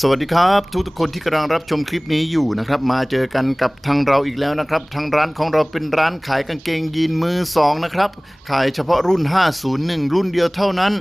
สวัสดีครับ ทุกทุกคนที่กำลังรับชมคลิปนี้อยู่นะครับ มาเจอกันกับทางเราอีกแล้วนะครับ ทางร้านของเราเป็นร้านขายกางเกงยีนมือสองนะครับ ขายเฉพาะรุ่น 501 รุ่นเดียวเท่านั้น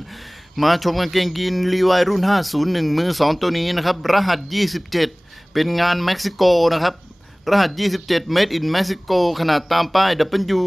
มาชมกางเกงยีนรีวายรุ่น 501 มือสองตัวนี้นะครับ รหัส 27 เป็นงานเม็กซิโกนะครับ รหัส 27 Made in Mexico ขนาดตามป้าย W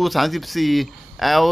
34 L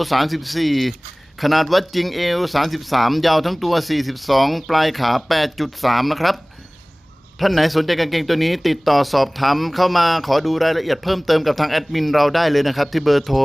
34ขนาดวัดจริง L 33 ยาวทั้งตัว 42 ปลายขา 8.3 นะครับ ท่านไหนสนใจกางเกงตัวนี้ติดต่อสอบถามเข้ามาขอดูรายละเอียดเพิ่มเติมกับทางแอดมินเราได้เลยนะครับ ที่เบอร์โทร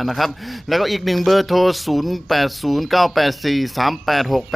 0961519525 นะครับ แล้วก็อีกหนึ่งเบอร์โทร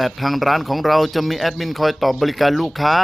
0809843868 ทางร้านของเราจะมีแอดมินคอยตอบบริการลูกค้า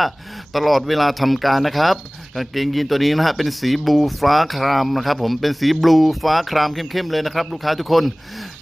ตลอดเวลาทำการนะครับ กางเกงยีนตัวนี้นะฮะเป็นสีบลูฟ้าครามนะครับผมเป็นสีบลูฟ้าครามเข้มๆเลยนะครับ ลูกค้าทุกคน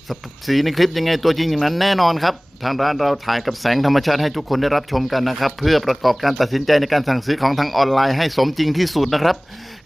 สสีในคลิปยังไงตัวจริงอย่างนั้นแน่นอนครับ ทางร้านเราถ่ายกับแสงธรรมชาติให้ทุกคนได้รับชมกันนะครับ เพื่อประกอบการตัดสินใจในการสั่งซื้อของทางออนไลน์ให้สมจริงที่สุดนะครับ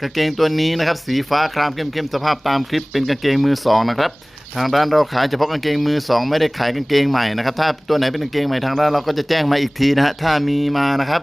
กางเกงตัวนี้นะครับสีฟ้าครามเข้มๆสภาพตามคลิปเป็นกางเกงมือสองนะครับ ทางร้านเราขายเฉพาะกางเกงมือสองไม่ได้ขายกางเกงใหม่นะครับถ้าตัวไหนเป็นกางเกงใหม่ทางร้านเราก็จะแจ้งมาอีกทีนะฮะถ้ามีมานะครับ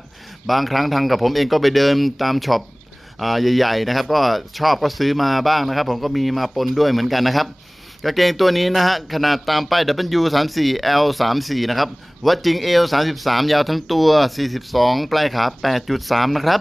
บางครั้งทางกับผมเองก็ไปเดินตามช็อปใหญ่ๆนะครับก็ชอบก็ซื้อมาบ้างนะครับ ผมก็มีมาปนด้วยเหมือนกันนะครับกางเกงตัวนี้นะฮะขนาดตามป้าย W 3 4 L 3 4 นะครับวัดจริง L 33 ยาวทั้งตัว 42 ปลายขา 8.3 นะครับ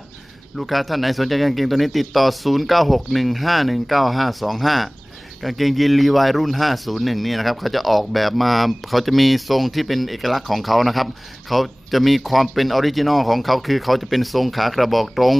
ลูกค้าท่านไหนสนใจกางเกงตัวนี้ติดต่อ 0961519525 กางเกงยีนลีวายรุ่น 501 นี่นะครับเขาจะออกแบบมาเขาจะมีทรงที่เป็นเอกลักษณ์ของเขานะครับเขาจะมีความเป็นออริจินอลของเขาคือเขาจะเป็นทรงขากระบอกตรง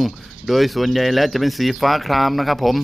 โดยส่วนใหญ่แล้วจะเป็นสีฟ้าครามนะครับผม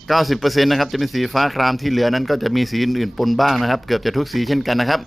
90%นะครับจะเป็นสีฟ้าครามที่เหลือนั้นก็จะมีสีอื่นๆปนบ้างนะครับ เกือบจะทุกสีเช่นกันนะครับ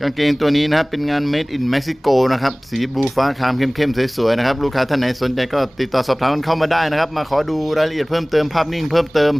กางเกงตัวนี้นะครับเป็นงาน made in Mexico นะครับสีบลูฟ้าครามเข้มๆสวยๆนะครับลูกค้าท่านไหนสนใจก็ติดต่อสอบถามกันเข้ามาได้นะครับ มาขอดูรายละเอียดเพิ่มเติมภาพนิ่งเพิ่มเติม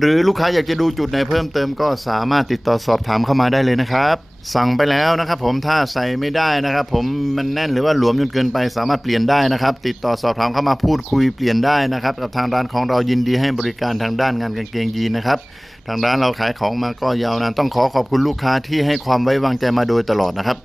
หรือลูกค้าอยากจะดูจุดไหนเพิ่มเติมก็สามารถติดต่อสอบถามเข้ามาได้เลยนะครับสั่งไปแล้วนะครับผมถ้าใส่ไม่ได้นะครับ ผมมันแน่นหรือว่าหลวมจนเกินไปสามารถเปลี่ยนได้นะครับ ติดต่อสอบถามเข้ามาพูดคุยเปลี่ยนได้นะครับ กับทางร้านของเรายินดีให้บริการทางด้านงานกางเกงยีนนะครับทางร้านเราขายของมาก็ยาวนานต้องขอขอบคุณลูกค้าที่ให้ความไว้วางใจมาโดยตลอดนะครับ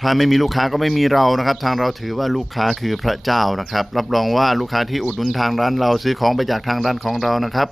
ถ้าไม่มีลูกค้าก็ไม่มีเรานะครับ ทางเราถือว่าลูกค้าคือพระเจ้านะครับ รับรองว่าลูกค้าที่อุดหนุนทางร้านเราซื้อของไปจากทางร้านของเรานะครับ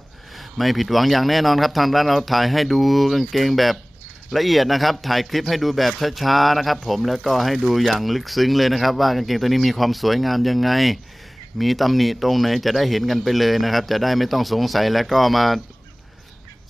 ไม่ผิดหวังอย่างแน่นอนครับ ทางร้านเราถ่ายให้ดูกางเกงแบบ ละเอียดนะครับ ถ่ายคลิปให้ดูแบบช้าๆนะครับผมแล้วก็ให้ดูอย่างลึกซึ้งเลยนะครับ ว่ากางเกงตัวนี้มีความสวยงามยังไง มีตำหนิตรงไหนจะได้เห็นกันไปเลยนะครับ จะได้ไม่ต้องสงสัยแล้วก็มา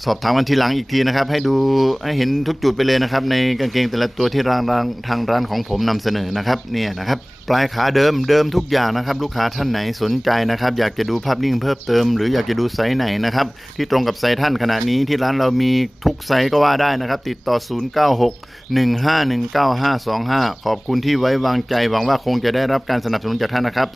สอบถามกันทีหลังอีกทีนะครับ ให้ดูให้เห็นทุกจุดไปเลยนะครับ ในกางเกงแต่ละตัวที่รางรางทางร้านของผมนำเสนอนะครับเนี่ยนะครับ ปลายขาเดิมเดิมทุกอย่างนะครับ ลูกค้าท่านไหนสนใจนะครับ อยากจะดูภาพนิ่งเพิ่มเติม หรืออยากจะดูไซส์ไหนนะครับ ที่ตรงกับไซส์ท่านขณะนี้ที่ร้านเรามีทุกไซส์ก็ว่าได้นะครับ ติดต่อ 0961519525 ขอบคุณที่ไว้วางใจหวังว่าคงจะได้รับการสนับสนุนจากท่านนะครับ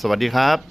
สวัสดีครับ